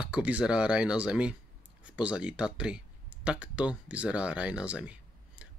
Ako vyzerá raj na zemi? V pozadí Tatry. Takto vyzerá raj na zemi.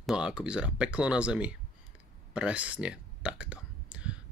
No a ako vyzerá peklo na zemi? Presne takto.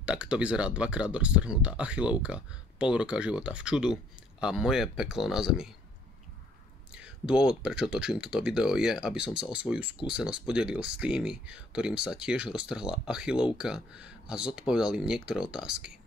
Takto vyzerá dvakrát roztrhnutá achilovka, pol roka života v čudu a moje peklo na zemi. Dôvod, prečo točím toto video je, aby som sa o svoju skúsenosť podelil s tými, ktorým sa tiež roztrhla achilovka a zodpovedal im niektoré otázky.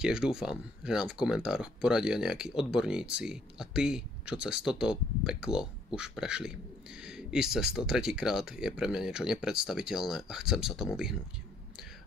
Tiež dúfam, že nám v komentároch poradia nejakí odborníci a tí, čo cez toto peklo už prešli. Ísť cez to tretíkrát je pre mňa niečo nepredstaviteľné a chcem sa tomu vyhnúť.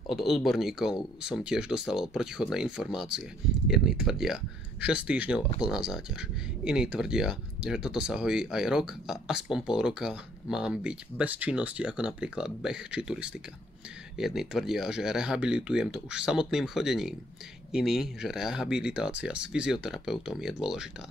Od odborníkov som tiež dostával protichodné informácie. Jedni tvrdia 6 týždňov a plná záťaž. Iní tvrdia, že toto sa hojí aj rok a aspoň pol roka mám byť bez činnosti ako napríklad beh či turistika. Jedni tvrdia, že rehabilitujem to už samotným chodením, iní, že rehabilitácia s fyzioterapeutom je dôležitá.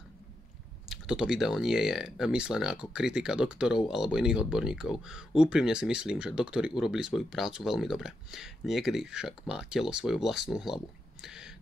Toto video nie je myslené ako kritika doktorov alebo iných odborníkov. Úprimne si myslím, že doktori urobili svoju prácu veľmi dobre. Niekedy však má telo svoju vlastnú hlavu.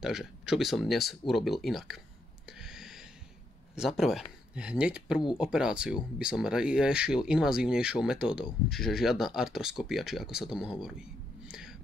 Takže, čo by som dnes urobil inak? Za prvé, hneď prvú operáciu by som riešil invazívnejšou metódou, čiže žiadna artroskopia, či ako sa tomu hovorí.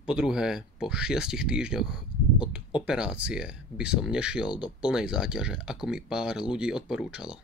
Po druhé, po šiestich týždňoch od operácie by som nešiel do plnej záťaže, ako mi pár ľudí odporúčalo.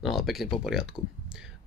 No ale pekne po poriadku.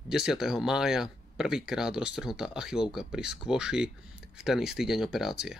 10. mája prvýkrát roztrhnutá achilovka pri skvoši v ten istý deň operácie.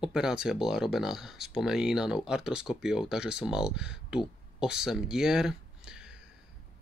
Operácia bola robená spomínanou artroskopiou, takže som mal tu 8 dier.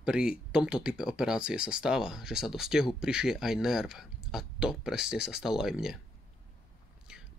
Pri tomto type operácie sa stáva, že sa do stehu prišie aj nerv. A to presne sa stalo aj mne.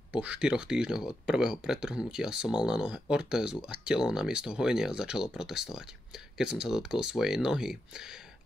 Po štyroch týždňoch od prvého pretrhnutia som mal na nohe ortézu a telo namiesto hojenia začalo protestovať. Keď som sa dotkol svojej nohy,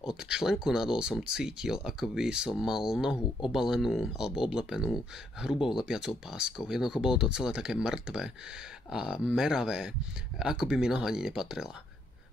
od členku nadol som cítil, ako by som mal nohu obalenú alebo oblepenú hrubou lepiacou páskou. Jednoducho bolo to celé také mŕtve a meravé, ako by mi noha ani nepatrela.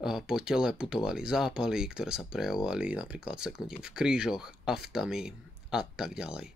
Po tele putovali zápaly, ktoré sa prejavovali napríklad seknutím v krížoch, aftami a tak ďalej.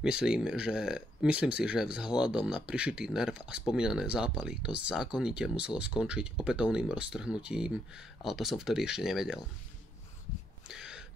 Myslím, že, myslím si, že vzhľadom na prišitý nerv a spomínané zápaly to zákonite muselo skončiť opätovným roztrhnutím, ale to som vtedy ešte nevedel.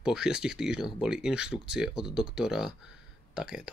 Po šiestich týždňoch boli inštrukcie od doktora takéto.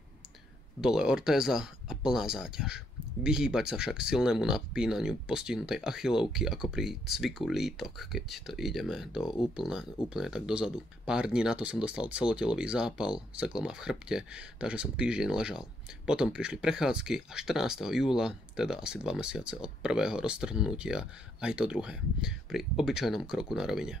Dole ortéza a plná záťaž. Vyhýbať sa však silnému napínaniu postihnutej achilovky ako pri cviku lítok, keď to ideme do úplne, úplne tak dozadu. Pár dní na to som dostal celotelový zápal, seklo ma v chrbte, takže som týždeň ležal. Potom prišli prechádzky a 14. júla, teda asi 2 mesiace od prvého roztrhnutia, aj to druhé, pri obyčajnom kroku na rovine.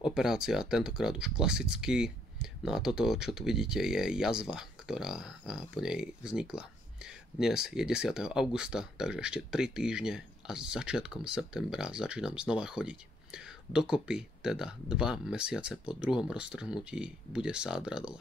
Operácia tentokrát už klasický, no a toto, čo tu vidíte, je jazva, ktorá po nej vznikla. Dnes je 10. augusta, takže ešte 3 týždne a začiatkom septembra začínam znova chodiť. Dokopy teda 2 mesiace po druhom roztrhnutí bude sádra dole.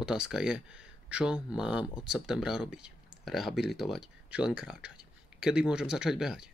Otázka je, čo mám od septembra robiť? Rehabilitovať či len kráčať? Kedy môžem začať behať?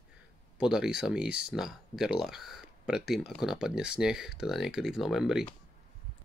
Podarí sa mi ísť na gerlach predtým, ako napadne sneh, teda niekedy v novembri?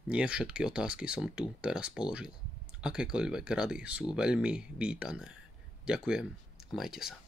Nie všetky otázky som tu teraz položil. Akékoľvek rady sú veľmi vítané. Ďakujem majte sa.